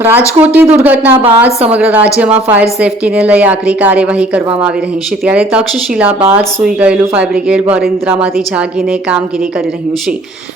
રાજકોટની દુર્ઘટના બાદ સમગ્ર રાજ્યમાં ફાયર સેફટીને લઈ આકરી કાર્યવાહી કરવામાં આવી રહી છે. ત્યારે તક્ષશિલા બાદ સૂઈ ગયેલું ફાયર બ્રિગેડ ભરેન્દ્રામાંથી જાગીને કામગીરી કરી રહ્યું છે.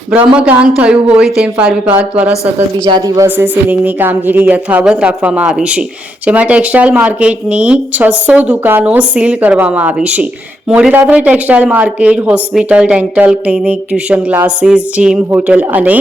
બ્રહ્મગાંગ થયું હોય તેમ ફાયર વિભાગ દ્વારા સતત બીજા દિવસે સીલિંગની કામગીરી યથાવત રાખવામાં આવી છે. જેમાં ટેક્સટાઇલ માર્કેટની છસો દુકાનો સીલ કરવામાં આવી છે. મોડી રાત્રે textile market hospital dental clinic tuition classes gym hotel અને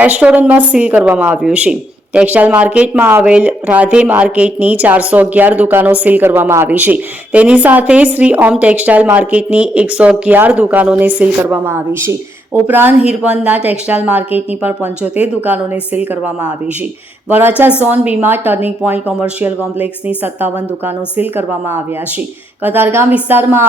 રેસ્ટોરન્ટમાં સીલ કરવામાં આવ્યું છે. ટેક્સટાઇલ માર્કેટમાં આવેલ રાધે માર્કેટની ચારસો અગિયાર દુકાનો સીલ કરવામાં આવી છે. તેની સાથે શ્રી ઓમ ટેક્સટાઇલ માર્કેટની એકસો અગિયાર દુકાનોને સીલ કરવામાં આવી છે. ઉપરાંત હિરપંદના ટેક્સટાઇલ માર્કેટની પણ પંચોતેર દુકાનોને સીલ કરવામાં આવી છે. વરાછા ઝોન બીમાં ટર્નિંગ પોઈન્ટ કોમર્શિયલ કોમ્પ્લેક્સની સત્તાવન દુકાનો સીલ કરવામાં આવ્યા છે. કતારગામ વિસ્તારમાં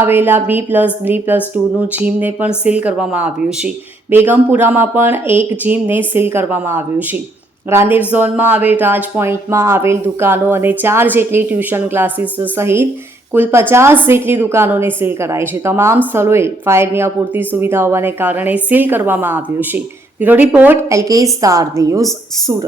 આવેલા બી પ્લસ બી પ્લસ ટુનું જીમને પણ સીલ કરવામાં આવ્યું છે. બેગમપુરામાં પણ એક જીમને સીલ કરવામાં આવ્યું છે. રાંદેર ઝોનમાં આવેલ રાજ પોઈન્ટમાં આવેલ દુકાનો અને ચાર જેટલી ટ્યુશન ક્લાસીસ સહિત કુલ પચાસ જેટલી દુકાનોને સીલ કરાઈ છે. તમામ સ્થળોએ ફાયરની અપૂરતી સુવિધા હોવાને કારણે સીલ કરવામાં આવ્યું છે. Bureau report, LK star news, Surat.